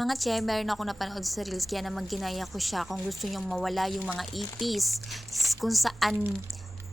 Mga che, meron ako napanood sa reels kaya naman ginaya ko siya kung gusto nyong mawala yung mga ipis kung saan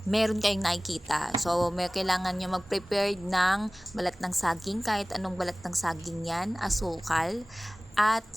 meron kayong nakikita. So, may kailangan nyo mag-prepare ng balat ng saging, kahit anong balat ng saging yan, asukal, at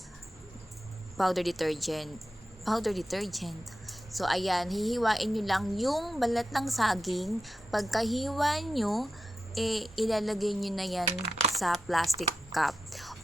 powder detergent. Powder detergent. So, ayan, hihiwain nyo lang yung balat ng saging. Pagkahiwa nyo, eh, ilalagay nyo na yan sa plastic cup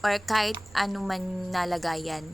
or kahit ano man nalagayan.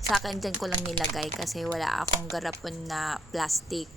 Sa akin dyan ko lang nilagay kasi wala akong garapon na plastic.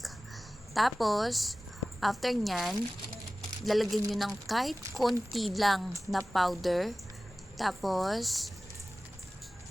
Tapos, after nyan, lalagyan nyo ng kahit konti lang na powder. Tapos,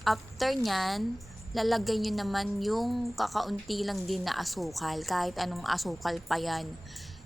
after nyan, lalagay nyo naman yung kakaunti lang din na asukal. Kahit anong asukal pa yan.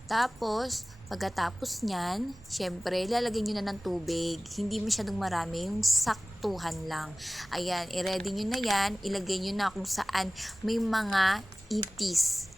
Tapos, pagkatapos nyan, syempre, lalagay nyo na ng tubig. Hindi masyadong marami, yung saktuhan lang. Ayan, i-ready nyo na yan. Ilagay nyo na kung saan may mga ipis.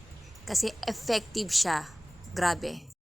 Kasi effective siya. Grabe.